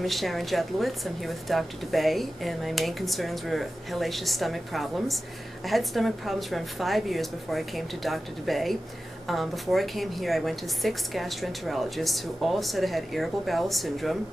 name is Sharon Jedlowitz. I'm here with Dr. Debé, and my main concerns were hellacious stomach problems. I had stomach problems for around five years before I came to Dr. Debé. Um, before I came here, I went to six gastroenterologists who all said I had irritable bowel syndrome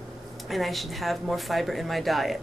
and I should have more fiber in my diet.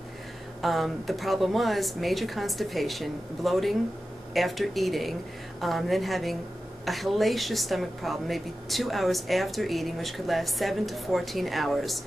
Um, the problem was major constipation, bloating after eating, um, then having a hellacious stomach problem, maybe two hours after eating, which could last 7 to 14 hours.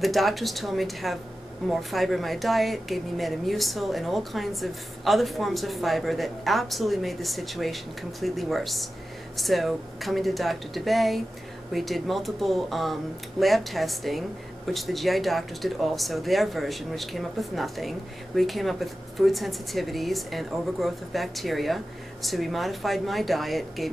The doctors told me to have more fiber in my diet, gave me Metamucil and all kinds of other forms of fiber that absolutely made the situation completely worse. So coming to Dr. Debé, we did multiple um, lab testing, which the GI doctors did also, their version, which came up with nothing. We came up with food sensitivities and overgrowth of bacteria. So we modified my diet, gave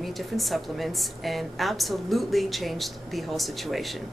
me different supplements, and absolutely changed the whole situation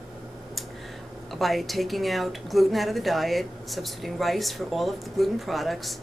by taking out gluten out of the diet, substituting rice for all of the gluten products,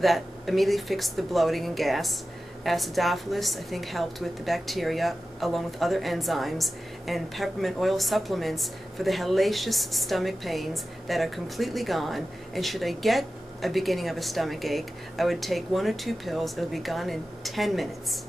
that immediately fixed the bloating and gas. Acidophilus, I think, helped with the bacteria along with other enzymes, and peppermint oil supplements for the hellacious stomach pains that are completely gone. And should I get a beginning of a stomach ache, I would take one or two pills, it'll be gone in 10 minutes.